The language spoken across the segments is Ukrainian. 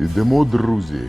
Ідемо, друзі.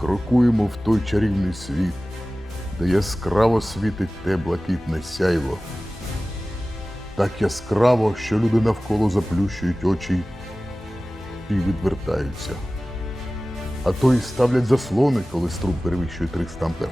Крокуємо в той чарівний світ, де яскраво світить те блакитне сяйво. Так яскраво, що люди навколо заплющують очі і відвертаються. А то й ставлять заслони, коли струм перевищує 300 ампер.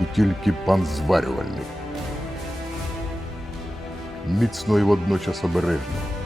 І тільки пан зварювальник. Міцно і водночас обережно.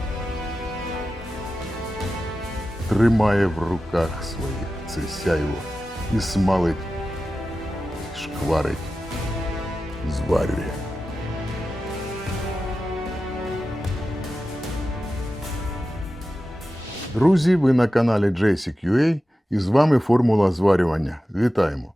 Тримає в руках своїх це сяйво і смалить, шкварить, зварює. Друзі, ви на каналі JCQA і з вами Формула зварювання. Вітаємо!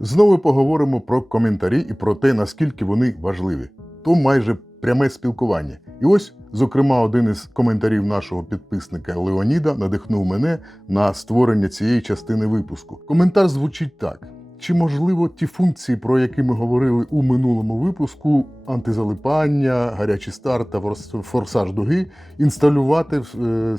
Знову поговоримо про коментарі і про те, наскільки вони важливі. То майже пряме спілкування. І ось, зокрема, один із коментарів нашого підписника Леоніда надихнув мене на створення цієї частини випуску. Коментар звучить так. Чи можливо ті функції, про які ми говорили у минулому випуску, антизалипання, гарячий старт та форсаж дуги, інсталювати в е,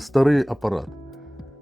старий апарат?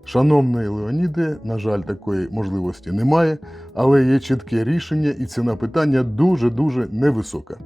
Шановний Леоніде, на жаль, такої можливості немає, але є чітке рішення, і ціна питання дуже-дуже невисока.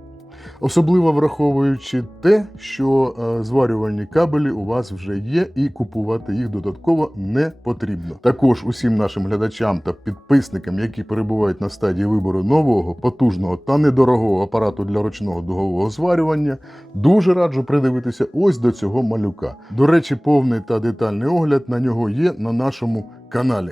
Особливо враховуючи те, що е, зварювальні кабелі у вас вже є, і купувати їх додатково не потрібно. Також усім нашим глядачам та підписникам, які перебувають на стадії вибору нового, потужного та недорогого апарату для ручного дугового зварювання, дуже раджу придивитися ось до цього малюка. До речі, повний та детальний огляд на нього є на нашому каналі.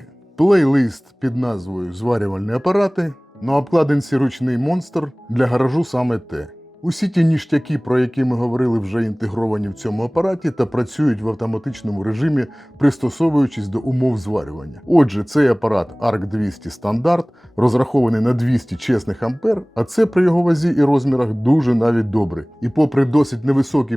Плейлист під назвою Зварювальні апарати. На обкладинці ручний монстр для гаражу саме те. Усі ті ніштяки, про які ми говорили, вже інтегровані в цьому апараті та працюють в автоматичному режимі, пристосовуючись до умов зварювання. Отже, цей апарат ARC 200 стандарт розрахований на 200 чесних ампер, а це при його вазі і розмірах дуже навіть добре. І попри досить невисокий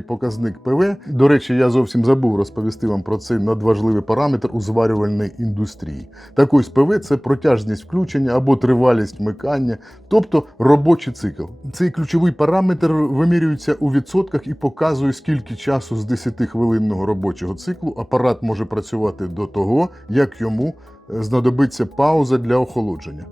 показник ПВ, до речі, я зовсім забув розповісти вам про цей надважливий параметр у зварювальній індустрії. Так ось ПВ це протяжність включення або тривалість вмикання, тобто робочий цикл. Цей ключовий параметр вимірюється у відсотках і показує, скільки часу з 10-хвилинного робочого циклу апарат може працювати до того, як йому знадобиться пауза для охолодження.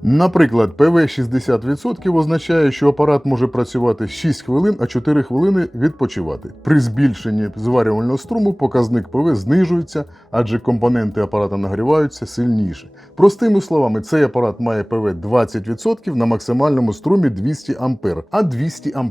Наприклад, ПВ 60% означає, що апарат може працювати 6 хвилин, а 4 хвилини відпочивати. При збільшенні зварювального струму показник ПВ знижується, адже компоненти апарата нагріваються сильніше. Простими словами, цей апарат має ПВ 20% на максимальному струмі 200 А, а 200 А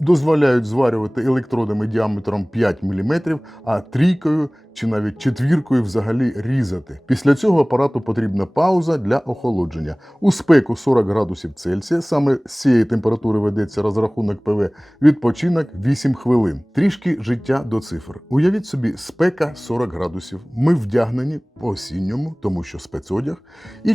дозволяють зварювати електродами діаметром 5 мм, а трійкою чи навіть четвіркою взагалі різати. Після цього апарату потрібна пауза для охолодження. У спеку 40 градусів Цельсія, саме з цієї температури ведеться розрахунок ПВ, відпочинок 8 хвилин. Трішки життя до цифр. Уявіть собі, спека 40 градусів. Ми вдягнені по осінньому, тому що спецодяг, і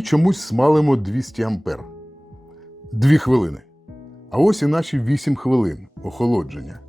чомусь смалимо 200 ампер. Дві хвилини. А ось і наші 8 хвилин охолодження.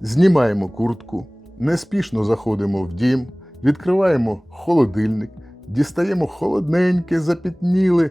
Знімаємо куртку, неспішно заходимо в дім, відкриваємо холодильник, дістаємо холодненьке, запітніле,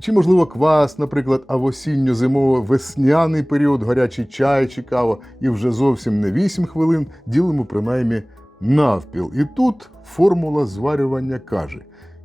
чи, можливо, квас, наприклад, а в осінньо-зимово-весняний період гарячий чай чи кава, і вже зовсім не 8 хвилин ділимо принаймні навпіл. І тут формула зварювання каже.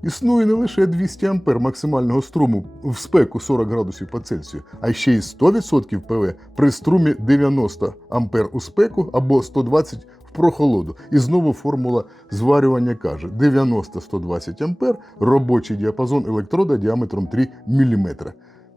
Існує не лише 200 ампер максимального струму в спеку 40 градусів по Цельсію, а ще й 100% ПВ при струмі 90 ампер у спеку або 120 в прохолоду. І знову формула зварювання каже: 90-120 ампер робочий діапазон електрода діаметром 3 мм.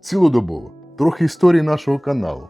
Цілодобово. Трохи історії нашого каналу.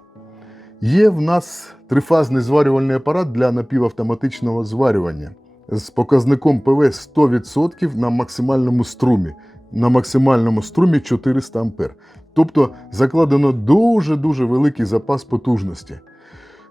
Є в нас трифазний зварювальний апарат для напівавтоматичного зварювання з показником ПВ 100% на максимальному струмі. На максимальному струмі 400 А. Тобто закладено дуже-дуже великий запас потужності.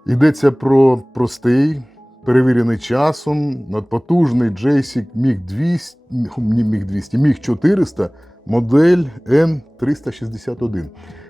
Йдеться про простий, перевірений часом, надпотужний JSIC MiG 200, ні, MiG 200, MiG 400, модель N361.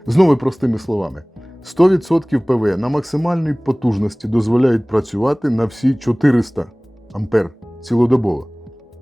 Знову простими словами. 100% ПВ на максимальній потужності дозволяють працювати на всі 400 ампер цілодобово.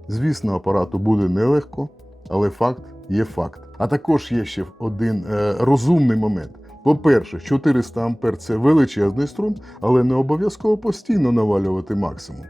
Звісно, апарату буде нелегко, але факт є факт. А також є ще один е, розумний момент. По-перше, 400 ампер це величезний струм, але не обов'язково постійно навалювати максимум.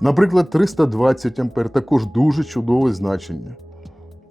Наприклад, 320 А також дуже чудове значення.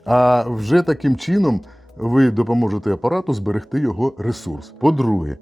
А вже таким чином ви допоможете апарату зберегти його ресурс. По-друге,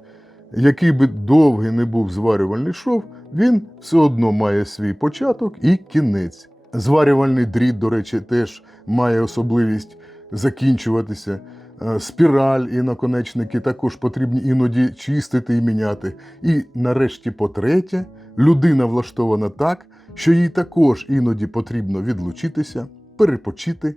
який би довгий не був зварювальний шов, він все одно має свій початок і кінець. Зварювальний дріт, до речі, теж має особливість закінчуватися. Е, Спіраль і наконечники також потрібні іноді чистити і міняти. І нарешті, по-третє, людина влаштована так, що їй також іноді потрібно відлучитися, перепочити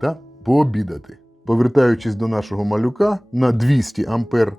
та пообідати. Повертаючись до нашого малюка на 200 ампер,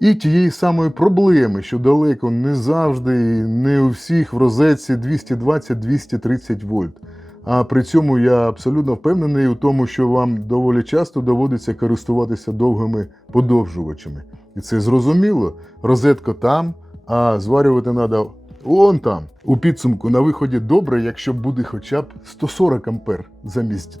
і тієї самої проблеми, що далеко не завжди і не у всіх в розетці 220-230 вольт. А при цьому я абсолютно впевнений у тому, що вам доволі часто доводиться користуватися довгими подовжувачами. І це зрозуміло. Розетка там, а зварювати треба вон там. У підсумку на виході добре, якщо буде хоча б 140 ампер замість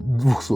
200.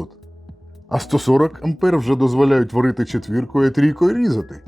А 140 ампер вже дозволяють варити четвіркою, трійкою різати.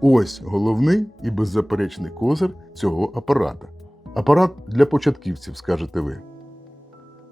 Ось головний і беззаперечний козир цього апарата. Апарат для початківців, скажете ви.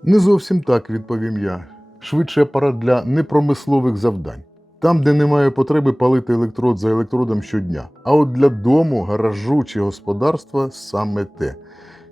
Не зовсім так, відповім я. Швидше апарат для непромислових завдань. Там, де немає потреби палити електрод за електродом щодня. А от для дому, гаражу чи господарства саме те.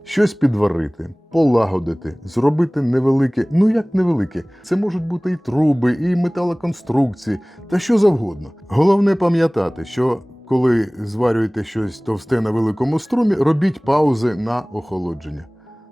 Щось підварити, полагодити, зробити невелике, ну як невелике, це можуть бути і труби, і металоконструкції, та що завгодно. Головне пам'ятати, що коли зварюєте щось товсте на великому струмі, робіть паузи на охолодження.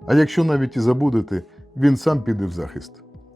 А якщо навіть і забудете, він сам піде в захист.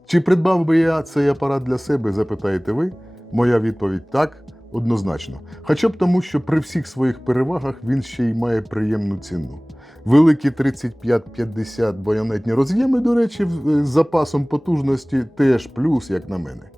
Чи придбав би я цей апарат для себе, запитаєте ви? Моя відповідь так, однозначно. Хоча б тому, що при всіх своїх перевагах він ще й має приємну ціну. Великі 35-50 байонетні роз'єми, до речі, з запасом потужності теж плюс, як на мене.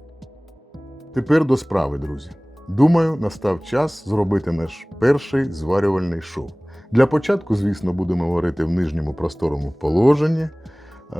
Тепер до справи, друзі. Думаю, настав час зробити наш перший зварювальний шов. Для початку, звісно, будемо варити в нижньому просторому положенні,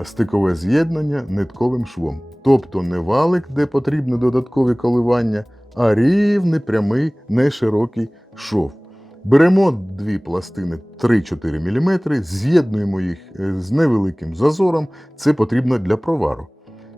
стикове з'єднання нитковим швом. Тобто не валик, де потрібні додаткові коливання, а рівний, прямий, неширокий шов. Беремо дві пластини 3-4 мм, з'єднуємо їх е, з невеликим зазором, це потрібно для провару.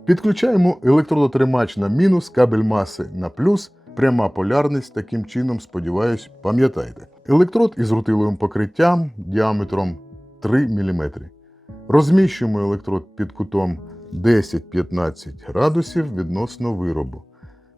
Підключаємо електродотримач на мінус, кабель маси на плюс, пряма полярність, таким чином, сподіваюсь, пам'ятаєте. Електрод із рутиловим покриттям діаметром 3 мм. Розміщуємо електрод під кутом 10-15 градусів відносно виробу.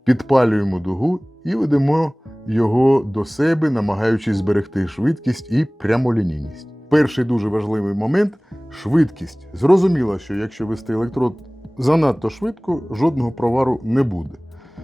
Підпалюємо дугу і ведемо його до себе, намагаючись зберегти швидкість і прямолінійність. Перший дуже важливий момент швидкість. Зрозуміло, що якщо вести електрод занадто швидко, жодного провару не буде.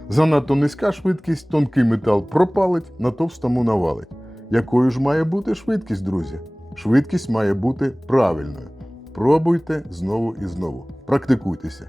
Занадто низька швидкість, тонкий метал пропалить, на товстому навалить. Якою ж має бути швидкість, друзі? Швидкість має бути правильною. Пробуйте знову і знову. Практикуйтеся.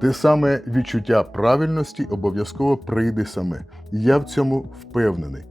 Те саме відчуття правильності обов'язково прийде саме. Я в цьому впевнений.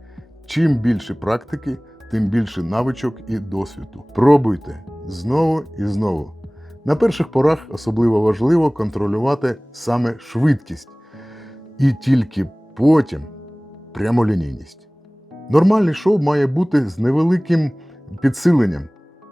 Чим більше практики, тим більше навичок і досвіду. Пробуйте знову і знову. На перших порах особливо важливо контролювати саме швидкість, і тільки потім прямолінійність. Нормальний шов має бути з невеликим підсиленням,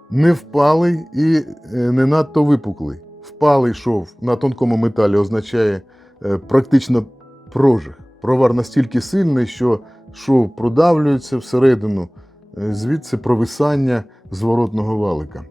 не впалий і е, не надто випуклий. Впалий шов на тонкому металі означає е, практично прожиг. Провар настільки сильний, що шов продавлюється всередину, е, звідси провисання зворотного валика.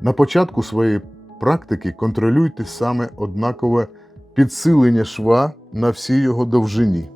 На початку своєї практики контролюйте саме однакове підсилення шва на всій його довжині.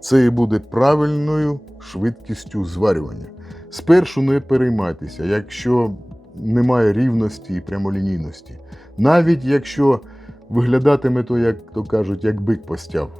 Це і буде правильною швидкістю зварювання. Спершу не переймайтеся, якщо немає рівності і прямолінійності. Навіть якщо виглядатиме то, як то кажуть, як бик постяв.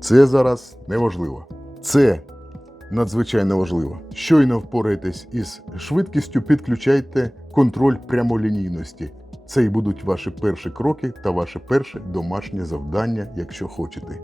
Це зараз неважливо. Це надзвичайно важливо. Щойно впораєтесь із швидкістю, підключайте контроль прямолінійності. Це і будуть ваші перші кроки та ваше перше домашнє завдання, якщо хочете.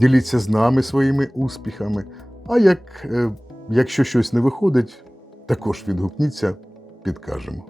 Діліться з нами своїми успіхами. А як, е, якщо щось не виходить, також відгукніться, підкажемо.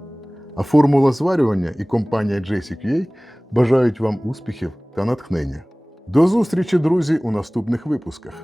А формула зварювання і компанія JCQA бажають вам успіхів та натхнення. До зустрічі, друзі, у наступних випусках.